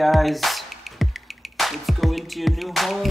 guys, let's go into your new home.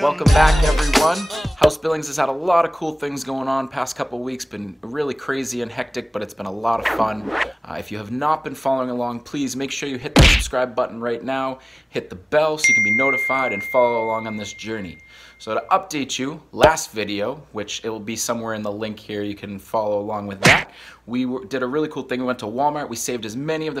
Welcome back everyone. Billings has had a lot of cool things going on past couple weeks. Been really crazy and hectic, but it's been a lot of fun. Uh, if you have not been following along, please make sure you hit that subscribe button right now. Hit the bell so you can be notified and follow along on this journey. So to update you, last video, which it will be somewhere in the link here, you can follow along with that. We were, did a really cool thing. We went to Walmart. We saved as many of the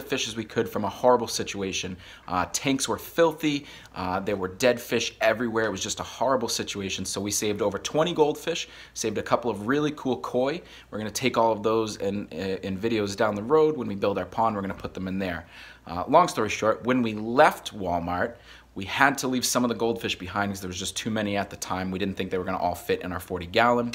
fish as we could from a horrible situation. Uh, tanks were filthy. Uh, there were dead fish everywhere. It was just a horrible situation. So we saved over 20 goldfish, saved a couple of really cool koi. We're going to take all of those in, in videos down the road. When we build our pond, we're going to put them in there. Uh, long story short, when we left Walmart, we had to leave some of the goldfish behind because there was just too many at the time. We didn't think they were gonna all fit in our 40 gallon.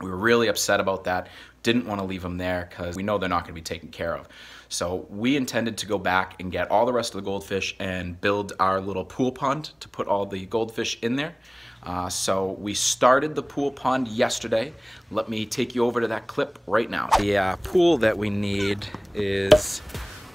We were really upset about that. Didn't wanna leave them there because we know they're not gonna be taken care of. So we intended to go back and get all the rest of the goldfish and build our little pool pond to put all the goldfish in there. Uh, so we started the pool pond yesterday. Let me take you over to that clip right now. The uh, pool that we need is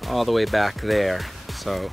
all the way back there. So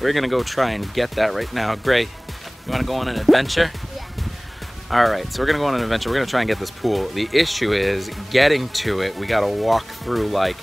we're gonna go try and get that right now. Gray, you wanna go on an adventure? Yeah. All right, so we're gonna go on an adventure. We're gonna try and get this pool. The issue is getting to it, we gotta walk through like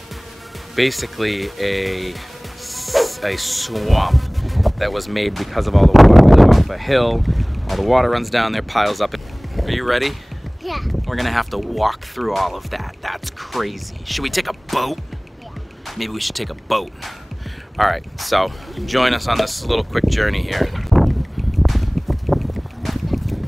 basically a, a swamp that was made because of all the water. We live off a hill, all the water runs down there, piles up. Are you ready? Yeah. We're gonna have to walk through all of that. That's crazy. Should we take a boat? Yeah. Maybe we should take a boat. All right, so join us on this little quick journey here.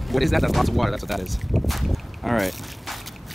What is that? That's lots of water, that's what that is. All right,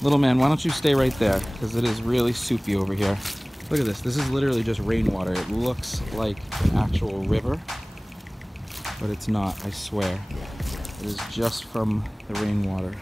little man, why don't you stay right there? Because it is really soupy over here. Look at this, this is literally just rainwater. It looks like an actual river, but it's not, I swear. It is just from the rainwater.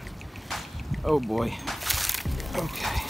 Oh boy. Okay.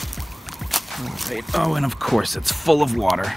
Right. Oh, and of course it's full of water.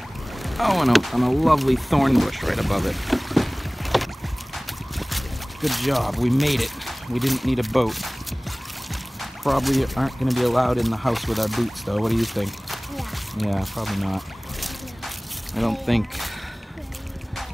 Oh, and a, and a lovely thorn bush right above it. Good job, we made it. We didn't need a boat. Probably aren't gonna be allowed in the house with our boots though. What do you think? Yeah. Yeah, probably not. I don't think,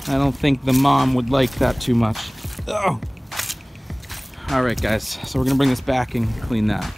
I don't think the mom would like that too much. Oh. All right, guys, so we're gonna bring this back and clean that.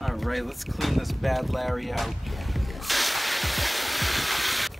All right, let's clean this bad Larry out.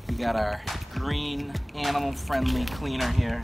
We got our green animal friendly cleaner here.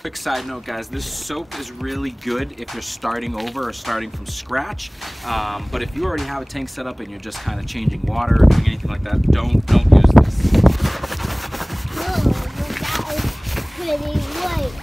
Quick side note guys, this soap is really good if you're starting over or starting from scratch. Um, but if you already have a tank set up and you're just kind of changing water or doing anything like that, don't don't use this.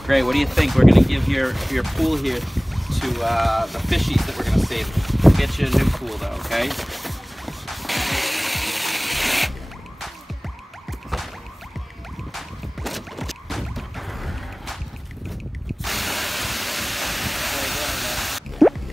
Gray, what do you think? We're gonna give your your pool here to uh, the fishies that we're gonna save. We'll get you a new pool though, okay?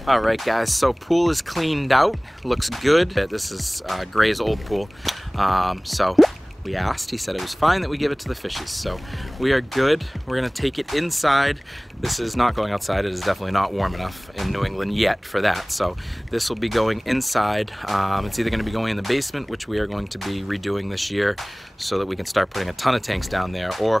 All right, guys, so pool is cleaned out, looks good. This is uh, Gray's old pool. Um, so we asked, he said it was fine that we give it to the fishies. So we are good. We're gonna take it inside. This is not going outside. It is definitely not warm enough in New England yet for that. So this will be going inside. Um, it's either gonna be going in the basement, which we are going to be redoing this year so that we can start putting a ton of tanks down there. Or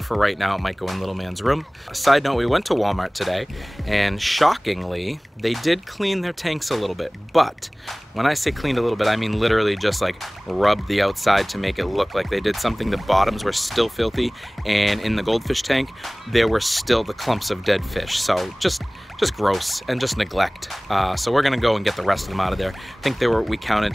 for right now, it might go in little man's room. A side note, we went to Walmart today and shockingly, they did clean their tanks a little bit. But when I say cleaned a little bit, I mean literally just like rubbed the outside to make it look like they did something. The bottoms were still filthy and in the goldfish tank, there were still the clumps of dead fish. So just just gross and just neglect. Uh, so we're gonna go and get the rest of them out of there. I think there were, we counted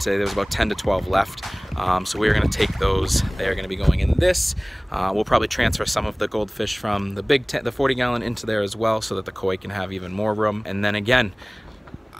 today, there was about 10 to 12 left. Um, so we're gonna take those. They're gonna be going in this. Uh, we'll probably transfer some of the goldfish from the big, the 40 gallon into there as well so that the koi can have even more room. And then again,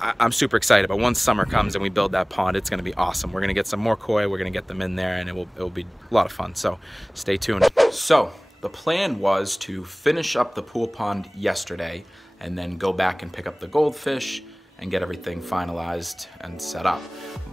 I, am super excited. But once summer comes and we build that pond, it's to be awesome. We're to get some more koi. We're to get them in there, and it will it will be a lot of fun. So stay tuned. So the plan was to finish up the pool pond yesterday, and then go back and pick up the goldfish, and get everything finalized and set up.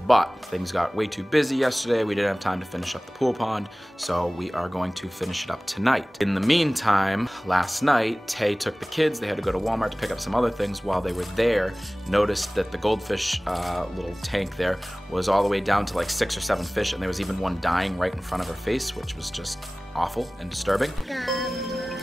But things got way too busy yesterday. We didn't have time to finish up the pool pond, so we are going to finish it up tonight. In the meantime, last night, Tay took the kids. They had to go to Walmart to pick up some other things. While they were there, noticed that the goldfish uh, little tank there was all the way down to like six or seven fish, and there was even one dying right in front of her face, which was just awful and disturbing. Um,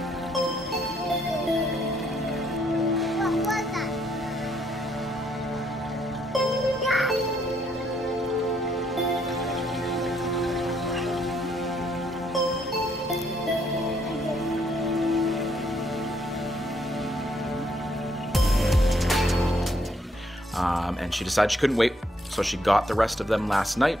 and she decided she couldn't wait, so she got the rest of them last night.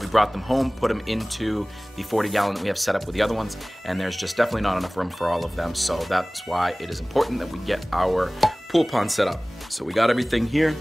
We brought them home, put them into the 40 gallon that we have set up with the other ones, and there's just definitely not enough room for all of them. So that's why it is important that we get our pool pond set up. So we got everything here.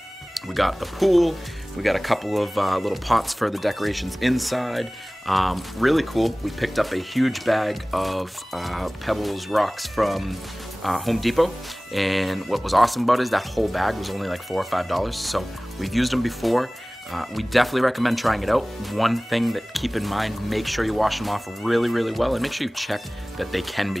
We got the pool. We got a couple of uh, little pots for the decorations inside. Um, really cool. We picked up a huge bag of uh, pebbles, rocks from uh, Home Depot. And what was awesome about it is that whole bag was only like four or five dollars. So we've used them before. Uh, we definitely recommend trying it out. One thing that keep in mind, make sure you wash them off really, really well and make sure you check that they can be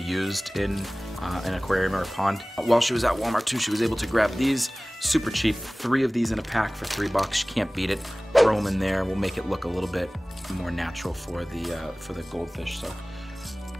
used in uh, an aquarium or a pond. While she was at Walmart too, she was able to grab these, super cheap, three of these in a pack for three bucks. You can't beat it. Throw them in there, we'll make it look a little bit more natural for the, uh, for the goldfish. So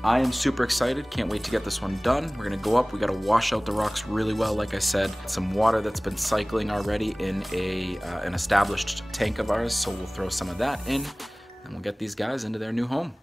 I am super excited. Can't wait to get this one done. We're gonna go up. We gotta wash out the rocks really well, like I said. Some water that's been cycling already in a uh, an established tank of ours, so we'll throw some of that in, and we'll get these guys into their new home.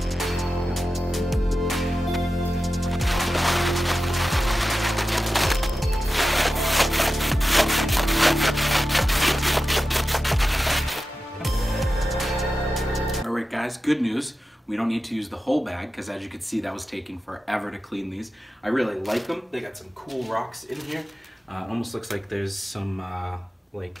Good news. We don't need to use the whole bag because as you can see, that was taking forever to clean these. I really like them. They got some cool rocks in here. Uh, almost looks like there's some uh, like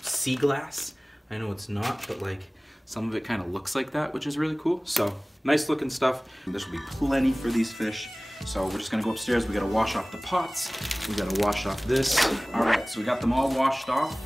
sea glass. I know it's not, but like some of it kind of looks like that, which is really cool. So nice looking stuff. This will be plenty for these fish. So we're just gonna go upstairs. We gotta wash off the pots. We gotta wash off this. All right, so we got them all washed off.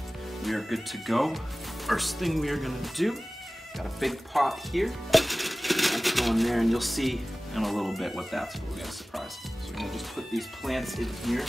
We are good to go. First thing we are gonna do Got a big pot here. That's going there, and you'll see in a little bit what that's for. We got a surprise. So we're gonna just put these plants in here.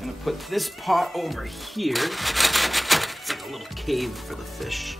I'm gonna put this pot over here. It's like a little cave for the fish.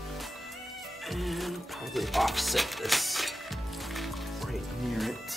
And probably offset this right near it.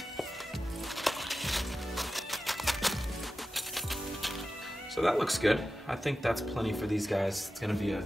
So that looks good. I think that's plenty for these guys. It's gonna be a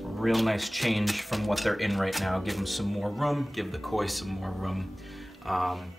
real nice change from what they're in right now. Give them some more room, give the koi some more room. Um,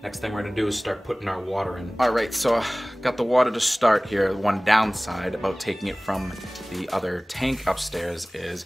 next thing we're gonna do is start putting our water in. All right, so I got the water to start here. One downside about taking it from the other tank upstairs is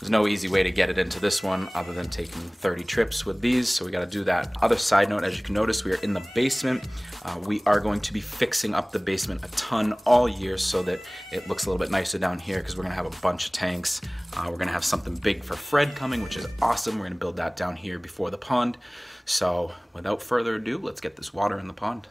there's no easy way to get it into this one other than taking 30 trips with these, so we gotta do that. Other side note, as you can notice, we are in the basement. Uh, we are going to be fixing up the basement a ton all year so that it looks a little bit nicer down here because we're gonna have a bunch of tanks. Uh, we're gonna have something big for Fred coming, which is awesome. We're gonna build that down here before the pond. So without further ado, let's get this water in the pond.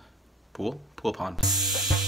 Pool, pool pond.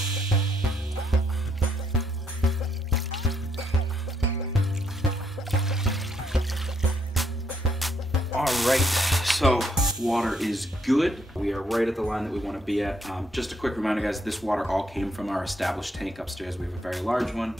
All right, so water is good. We are right at the line that we want to be at. Um, just a quick reminder, guys, this water all came from our established tank upstairs. We have a very large one.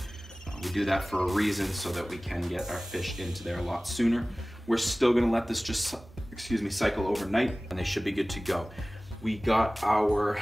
Uh, we do that for a reason so that we can get our fish into there a lot sooner. We're still gonna let this just, excuse me, cycle overnight and they should be good to go. We got our,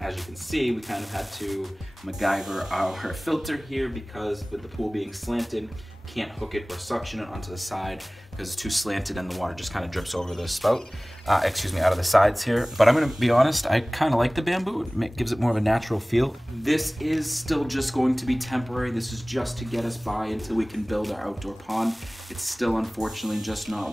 as you can see, we kind of had to MacGyver our filter here because with the pool being slanted, can't hook it or suction it onto the side because it's too slanted and the water just kind of drips over the spout, uh, excuse me, out of the sides here. But I'm gonna be honest, I kind of like the bamboo. It gives it more of a natural feel. This is still just going to be temporary. This is just to get us by until we can build our outdoor pond. It's still unfortunately just not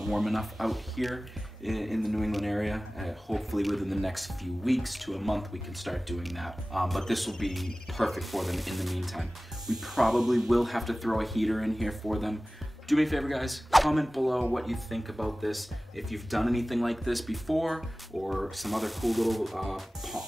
warm enough out here in, the New England area. Uh, hopefully within the next few weeks to a month we can start doing that. Um, but this will be perfect for them in the meantime. We probably will have to throw a heater in here for them. Do me a favor guys, comment below what you think about this. If you've done anything like this before or some other cool little uh,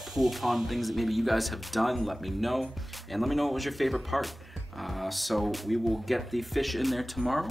pool pond things that maybe you guys have done, let me know. And let me know what was your favorite part. Uh, so we will get the fish in there tomorrow.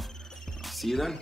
I'll see you then.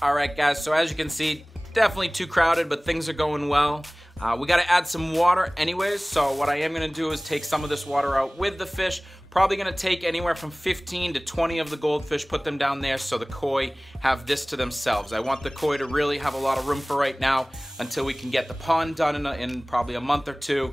All right, guys, so as you can see, definitely too crowded, but things are going well. Uh, we gotta add some water anyways, so what I am gonna do is take some of this water out with the fish. Probably gonna take anywhere from 15 to 20 of the goldfish, put them down there so the koi have this to themselves. I want the koi to really have a lot of room for right now until we can get the pond done in, a, in probably a month or two.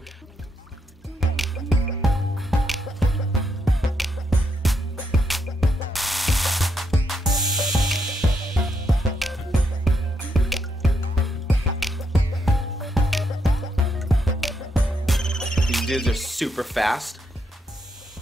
Dudes are super fast.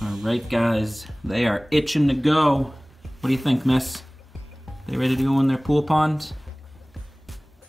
All right, guys, they are itching to go. What do you think, miss? They ready to go in their pool pond?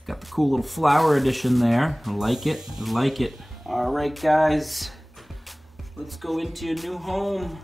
Got the cool little flower edition there. I like it, I like it. All right, guys, let's go into your new home.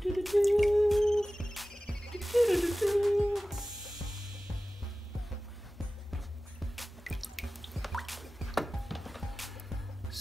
Do, do, do,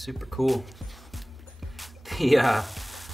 super cool. The, uh,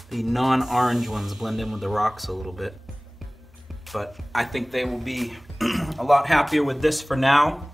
the non-orange ones blend in with the rocks a little bit. But I think they will be a lot happier with this for now.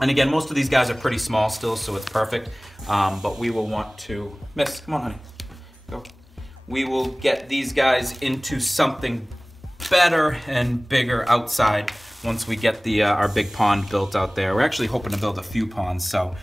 And again, most of these guys are pretty small still, so it's perfect. Um, but we will want to, Miss, come on honey, go. We will get these guys into something better and bigger outside once we get the uh, our big pond built out there. We're actually hoping to build a few ponds, so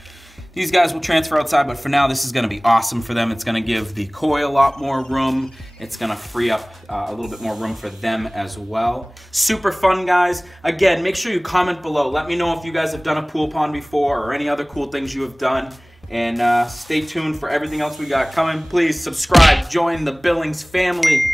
these guys will transfer outside, but for now, this is gonna be awesome for them. It's gonna give the koi a lot more room. It's gonna free up uh, a little bit more room for them as well. Super fun, guys. Again, make sure you comment below. Let me know if you guys have done a pool pond before or any other cool things you have done. And uh, stay tuned for everything else we got coming. Please subscribe, join the Billings family.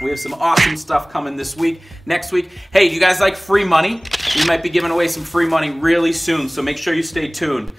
We have some awesome stuff coming this week. Next week, hey, you guys like free money? We might be giving away some free money really soon, so make sure you stay tuned.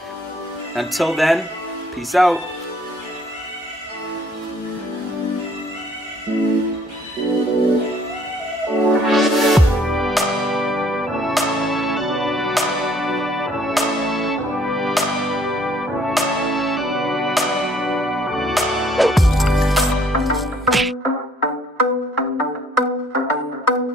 Until then, peace out.